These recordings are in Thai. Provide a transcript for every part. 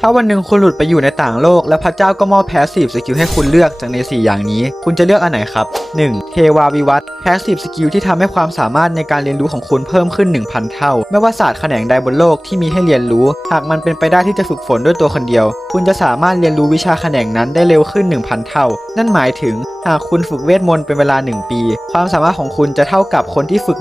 ถ้าวันหนึ่งคุณหลุดไปอยู่ในต่างโลก และพระเจ้าก็มอบแพสซีฟสกิลให้คุณเลือกจากใน 4 อย่างนี้ คุณจะเลือกอันไหนครับ 1. เทวาวิวัฒน์แพสซีฟสกิลที่ทำให้ความสามารถในการเรียนรู้ของคุณเพิ่มขึ้น 1,000 เท่า ไม่ว่าศาสตร์แขนงใดบนโลกที่มีให้เรียนรู้ หากมันเป็นไปได้ที่จะฝึกฝนด้วยตัวคนเดียว คุณจะสามารถเรียนรู้วิชาแขนงนั้นได้เร็วขึ้น 1,000 เท่า นั่นหมายถึง หากคุณฝึกเวทมนต์เป็นเวลา 1 ปี ความสามารถของคุณจะเท่ากับคนที่ฝึก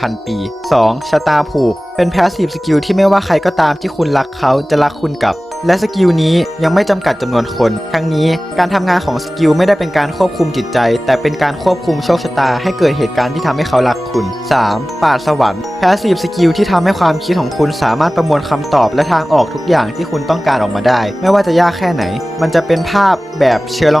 1,000 ปี 2. ชะตาผูกเป็นแพสซีฟสกิลที่ไม่ว่าใครก็ตามที่คุณรักเขาจะรักคุณกลับ และสกิลนี้ยังไม่จำกัดจำนวนคน ทั้งนี้การทำงานของสกิลไม่ได้เป็นการควบคุมจิตใจ แต่เป็นการควบคุมโชคชะตาให้เกิดเหตุการณ์ที่ทำให้เขารักคุณ 3. ปาดสวรรค์แพสซีฟสกิลที่ทำให้ความคิดของคุณสามารถประมวลคำตอบและทางออกทุกอย่างที่คุณต้องการออกมาได้ ไม่ว่าจะยากแค่ไหน มันจะเป็นภาพแบบเชอร์ล็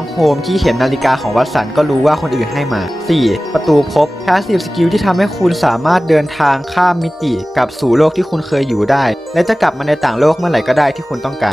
อกโฮมที่เห็นนาฬิกาของวัตสันก็รู้ว่าคนอื่นให้มา 4. ประตูพบแพสซีฟสกิลที่ทำให้คุณสามารถเดินทางข้ามมิติกลับสู่โลกที่คุณเคยอยู่ได้ และจะกลับมาในต่างโลกเมื่อไหร่ก็ได้ที่คุณต้องการ